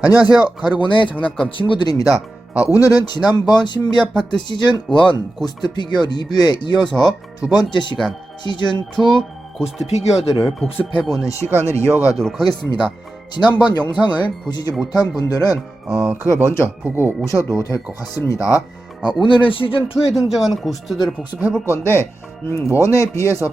안녕하세요. 가르곤의 장난감 친구들입니다. 아, 오늘은 지난번 신비 아파트 시즌 1 고스트 피규어 리뷰에 이어서 두 번째 시간 시즌 2 고스트 피규어들을 복습해보는 시간을 이어가도록 하겠습니다. 지난번 영상을 보시지 못한 분들은 어, 그걸 먼저 보고 오셔도 될 것 같습니다. 아, 오늘은 시즌 2에 등장하는 고스트들을 복습해볼 건데 음, 1에 비해서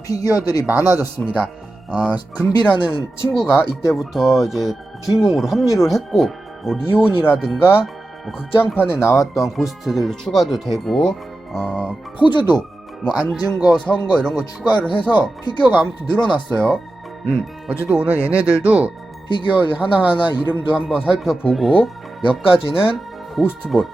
피규어들이 많아졌습니다. 아, 금비라는 친구가 이때부터 이제 주인공으로 합류를 했고 뭐 리온이라든가 뭐 극장판에 나왔던 고스트들도 추가도 되고 어, 포즈도 뭐 앉은 거, 선 거 이런 거 추가를 해서 피규어가 아무튼 늘어났어요. 음, 어쨌든 오늘 얘네들도 피규어 하나하나 이름도 한번 살펴보고 몇 가지는 고스트볼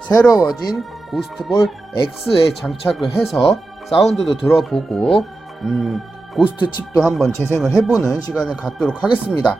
새로워진 고스트볼 X에 장착을 해서 사운드도 들어보고 음, 고스트 칩도 한번 재생을 해보는 시간을 갖도록 하겠습니다.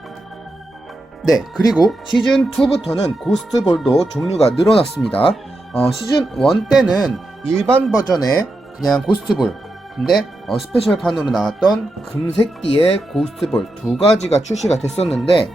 네, 그리고 시즌 2부터는 고스트 볼도 종류가 늘어났습니다. 어, 시즌 1 때는 일반 버전의 그냥 고스트 볼, 근데 어, 스페셜 판으로 나왔던 금색 띠의 고스트 볼 두 가지가 출시가 됐었는데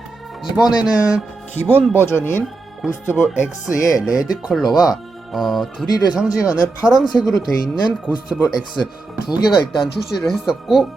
이번에는 기본 버전인 고스트 볼 X의 레드 컬러와 어, 두리를 상징하는 파란색으로 되어 있는 고스트볼 X 두 개가 일단 출시를 했었고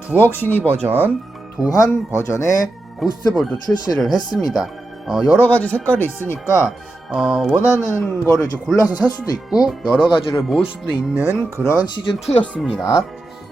두억신이 버전, 도한 버전의 고스트볼도 출시를 했습니다. 어, 여러 가지 색깔이 있으니까 어, 원하는 거를 이제 골라서 살 수도 있고 여러 가지를 모을 수도 있는 그런 시즌 2였습니다.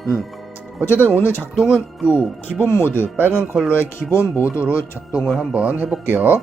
음. 어쨌든 오늘 작동은 요 기본 모드 빨간 컬러의 기본 모드로 작동을 한번 해볼게요.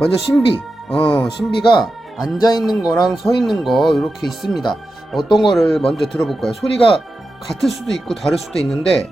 먼저 신비. 어, 신비가 앉아 있는 거랑 서 있는 거 이렇게 있습니다. 어떤 거를 먼저 들어볼까요? 소리가 같을 수도 있고 다를 수도 있는데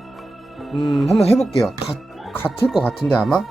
음, 한번 해볼게요. 같, 같을 것 같은데 아마?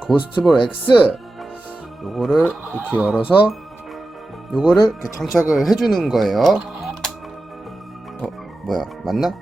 고스트볼 X 요거를 이렇게 열어서 요거를 이렇게 장착을 해주는 거예요. 어, 뭐야, 맞나?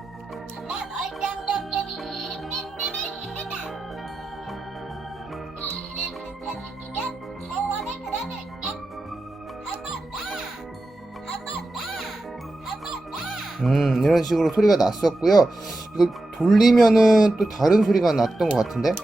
음, 이런 식으로 소리가 났었고요. 이걸 돌리면은 또 다른 소리가 났던 것 같은데?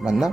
맞나?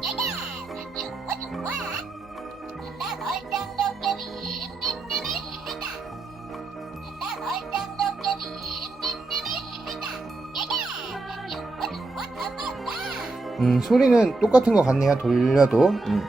음, 소리는 똑같은 것 같네요. 돌려도. 음.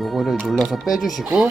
요거를 눌러서 빼주시고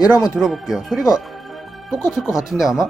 얘를 한번 들어볼게요. 소리가 똑같을 것 같은데 아마?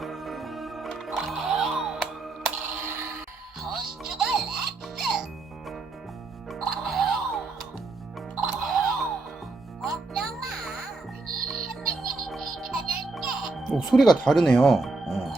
오, 소리가 다르네요. 어.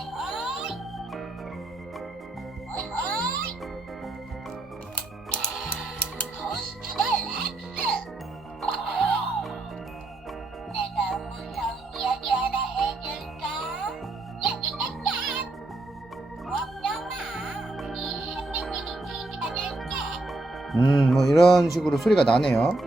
음, 뭐 이런 식으로 소리가 나네요.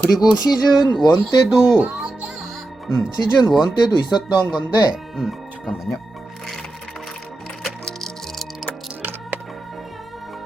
그리고 시즌 1 때도 음, 시즌 1 때도 있었던 건데, 음, 잠깐만요.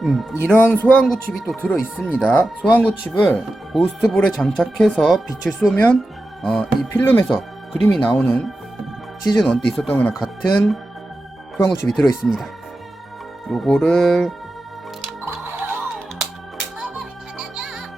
음, 이런 소환구 칩이 또 들어 있습니다. 소환구 칩을 고스트볼에 장착해서 빛을 쏘면, 어, 이 필름에서 그림이 나오는 시즌 1 때 있었던 거랑 같은 소환구 칩이 들어 있습니다. 요거를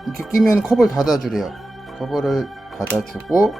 이렇게 끼면 컵을 닫아주래요. 커버를 닫아주고,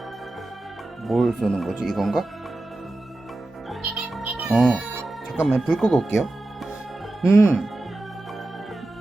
뭘 쏘는 거지? 이건가? 어, 잠깐만, 불 끄고 올게요. 음,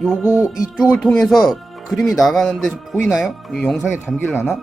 요거, 이쪽을 통해서 그림이 나가는데 보이나요? 이 영상에 담길라나?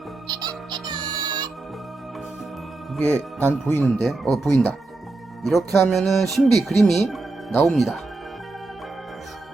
이게 난 보이는데, 어, 보인다. 이렇게 하면은 신비 그림이 나옵니다.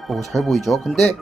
오, 잘 보이죠? 근데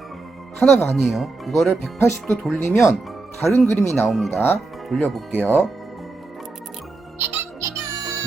하나가 아니에요. 이거를 180도 돌리면 다른 그림이 나옵니다. 돌려볼게요.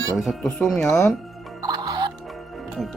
여기서 또 쏘면 아이고.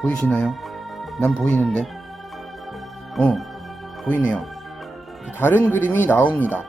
보이시나요? 난 보이는데 어 보이네요 다른 그림이 나옵니다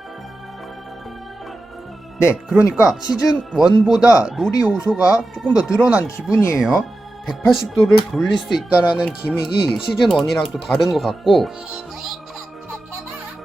네, 그러니까 시즌 1보다 놀이 요소가 조금 더 늘어난 기분이에요. 180도를 돌릴 수 있다라는 기믹이 시즌 1이랑 또 다른 것 같고,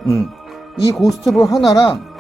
음, 이 고스트볼 하나랑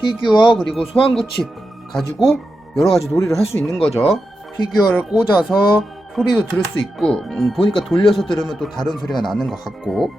피규어 그리고 소환구 칩 가지고 여러 가지 놀이를 할 수 있는 거죠. 피규어를 꽂아서 소리도 들을 수 있고, 음, 보니까 돌려서 들으면 또 다른 소리가 나는 것 같고,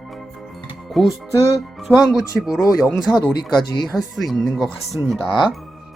고스트 소환구 칩으로 영사 놀이까지 할 수 있는 것 같습니다.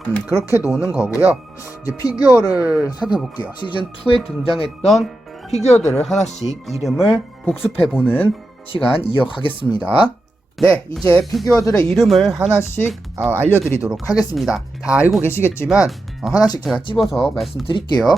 음, 그렇게 노는 거고요. 이제 피규어를 살펴볼게요. 시즌 2에 등장했던 피규어들을 하나씩 이름을 복습해 보는 시간 이어가겠습니다. 네, 이제 피규어들의 이름을 하나씩 어, 알려드리도록 하겠습니다. 다 알고 계시겠지만 어, 하나씩 제가 찝어서 말씀드릴게요.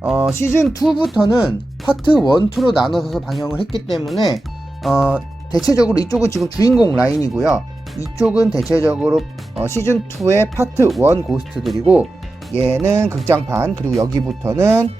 어, 시즌 2부터는 파트 1, 2로 나눠서 방영을 했기 때문에 어, 대체적으로 이쪽은 지금 주인공 라인이고요. 이쪽은 대체적으로 어, 시즌 2의 파트 1 고스트들이고 얘는 극장판 그리고 여기부터는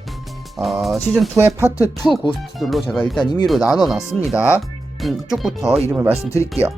어, 시즌 2의 파트 2 고스트들로 제가 일단 임의로 나눠 놨습니다. 음, 이쪽부터 이름을 말씀드릴게요.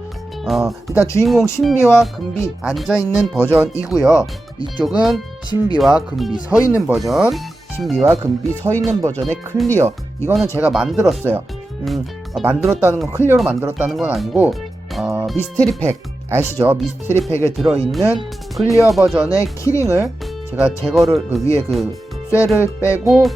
어, 일단 주인공 신비와 금비 앉아 있는 버전이고요. 이쪽은 신비와 금비 서 있는 버전, 신비와 금비 서 있는 버전의 클리어. 이거는 제가 만들었어요. 음, 어, 만들었다는 건 클리어로 만들었다는 건 아니고 어, 미스테리 팩 아시죠? 미스테리 팩에 들어있는 클리어 버전의 키링을 제가 제거를 그 위에 그 쇠를 빼고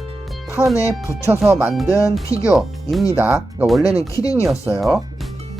판에 붙여서 만든 피규어입니다. 그러니까 원래는 키링이었어요.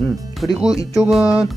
음, 그리고 이쪽은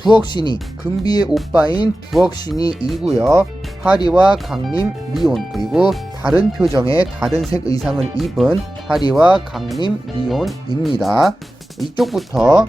부엌신이 금비의 오빠인 부엌신이이고요. 하리와 강림, 리온 그리고 다른 표정의 다른 색 의상을 입은 하리와 강림, 리온입니다. 이쪽부터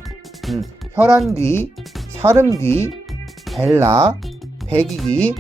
음, 혈안귀, 사름귀, 벨라, 백이귀,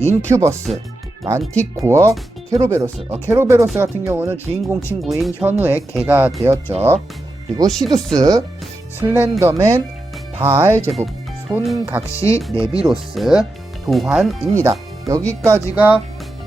인큐버스, 만티코어, 케로베로스. 어, 케로베로스 같은 경우는 주인공 친구인 현우의 개가 되었죠. 그리고 시두스, 슬렌더맨, 바알 제국, 손각시, 네비로스, 도환입니다. 여기까지가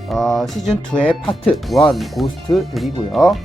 어, 시즌 2의 파트 1 고스트들이고요.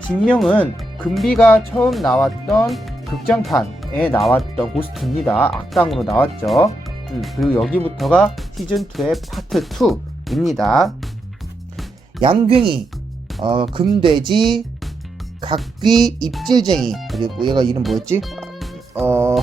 진명은 금비가 처음 나왔던 극장판에 나왔던 고스트입니다. 악당으로 나왔죠. 음, 그리고 여기부터가 시즌 2의 파트 2입니다. 양괭이, 어, 금돼지, 각귀, 입질쟁이, 그리고 얘가 이름 뭐였지? 어,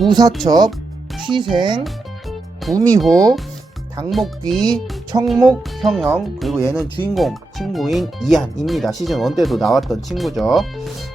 우사첩, 취생, 구미호, 당목귀, 청목, 형형, 그리고 얘는 주인공 친구인 이한입니다. 시즌 1 때도 나왔던 친구죠.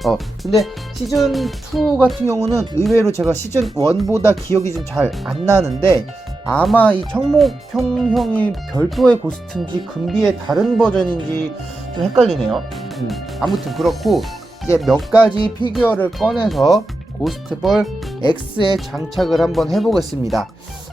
어, 근데 시즌 2 같은 경우는 의외로 제가 시즌 1보다 기억이 좀 잘 안 나는데 아마 이 청목 형형이 별도의 고스트인지 금비의 다른 버전인지 좀 헷갈리네요. 음, 아무튼 그렇고 이제 몇 가지 피규어를 꺼내서 고스트볼 X에 장착을 한번 해보겠습니다.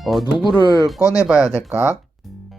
어, 누구를 꺼내봐야 될까?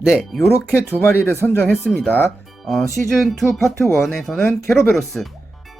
네, 요렇게 두 마리를 선정했습니다. 어, 시즌 2 파트 1에서는 케로베로스,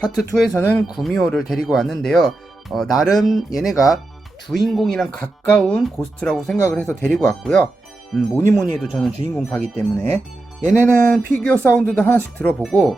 파트 2에서는 구미호를 데리고 왔는데요. 어, 나름 얘네가 주인공이랑 가까운 고스트라고 생각을 해서 데리고 왔고요. 음, 뭐니 뭐니 해도 저는 주인공 파기 때문에 얘네는 피규어 사운드도 하나씩 들어보고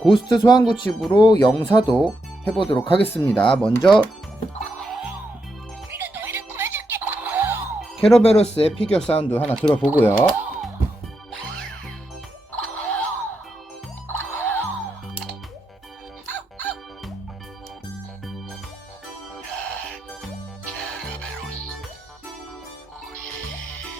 고스트 소환구 칩으로 영사도 해보도록 하겠습니다. 먼저 캐러베로스의 피규어 사운드 하나 들어보고요.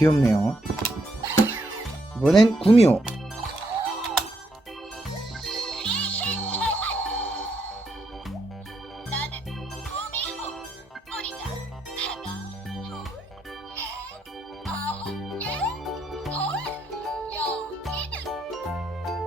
귀엽네요. 이번엔 구미호.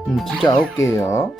음, 진짜 아홉 개예요.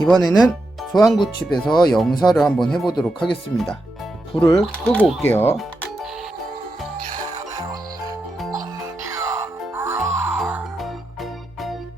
이번에는 소환구 칩에서 영사를 한번 해보도록 하겠습니다. 불을 끄고 올게요.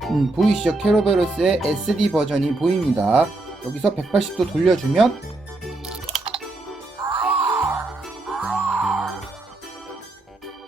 음, 보이시죠? 캐로베로스의 SD 버전이 보입니다. 여기서 180도 돌려주면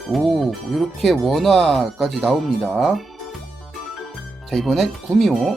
오 이렇게 원화까지 나옵니다. 자 이번엔 구미호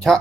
자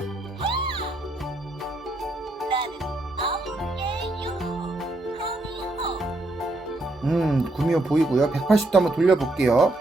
구미호 보이고요. 180도 한번 돌려볼게요.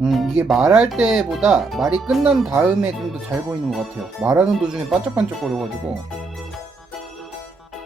음, 이게 말할 때보다 말이 끝난 다음에 좀 더 잘 보이는 것 같아요. 말하는 도중에 반짝반짝거려가지고.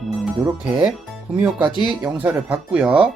음, 요렇게 구미호까지 영사를 봤고요.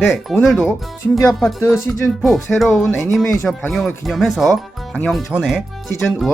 네, 오늘도 신비 아파트 시즌 4 새로운 애니메이션 방영을 기념해서 방영 전에 시즌 1, 2,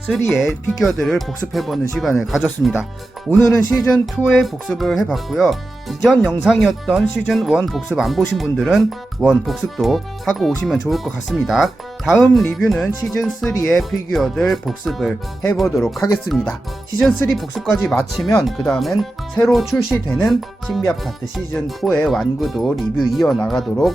3의 피규어들을 복습해보는 시간을 가졌습니다. 오늘은 시즌 2의 복습을 해봤고요. 이전 영상이었던 시즌 1 복습 안 보신 분들은 1 복습도 하고 오시면 좋을 것 같습니다. 다음 리뷰는 시즌 3의 피규어들 복습을 해보도록 하겠습니다. 시즌 3 복습까지 마치면 그 다음엔 새로 출시되는 신비 아파트 시즌 4의 완구도 리뷰 이어나가도록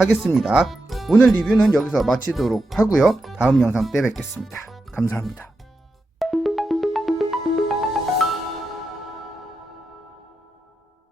하겠습니다. 오늘 리뷰는 여기서 마치도록 하고요. 다음 영상 때 뵙겠습니다. 감사합니다.